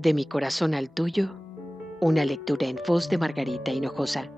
De mi corazón al tuyo, una lectura en voz de Margarita Hinojosa,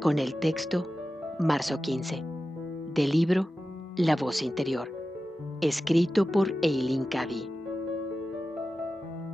con el texto Marzo 15, del libro La voz interior, escrito por Eileen Cady.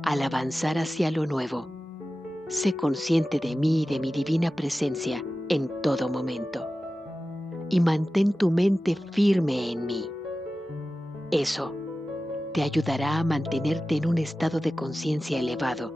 Al avanzar hacia lo nuevo, sé consciente de mí y de mi divina presencia en todo momento, y mantén tu mente firme en mí. Eso te ayudará a mantenerte en un estado de conciencia elevado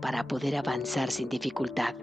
para poder avanzar sin dificultad.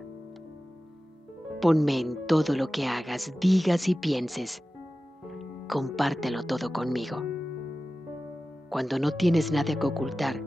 Ponme en todo lo que hagas, digas y pienses. Compártelo todo conmigo. Cuando no tienes nada que ocultar,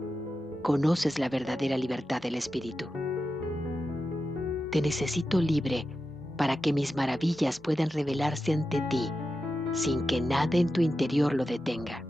conoces la verdadera libertad del Espíritu. Te necesito libre para que mis maravillas puedan revelarse ante ti sin que nada en tu interior lo detenga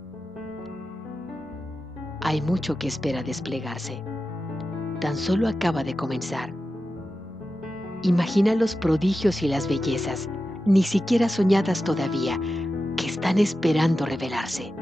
hay mucho que espera desplegarse. Tan solo acaba de comenzar. Imagina los prodigios y las bellezas, ni siquiera soñadas todavía, que están esperando revelarse.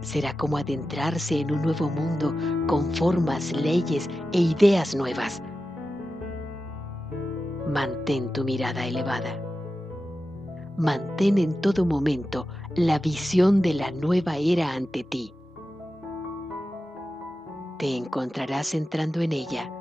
Será como adentrarse en un nuevo mundo con formas, leyes e ideas nuevas. Mantén tu mirada elevada. Mantén en todo momento la visión de la nueva era ante ti. Te encontrarás entrando en ella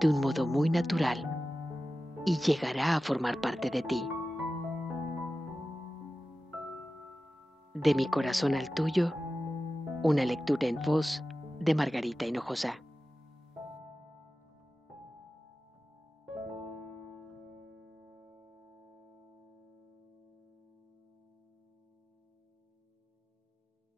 de un modo muy natural y llegará a formar parte de ti. De mi corazón al tuyo, una lectura en voz de Margarita Hinojosa.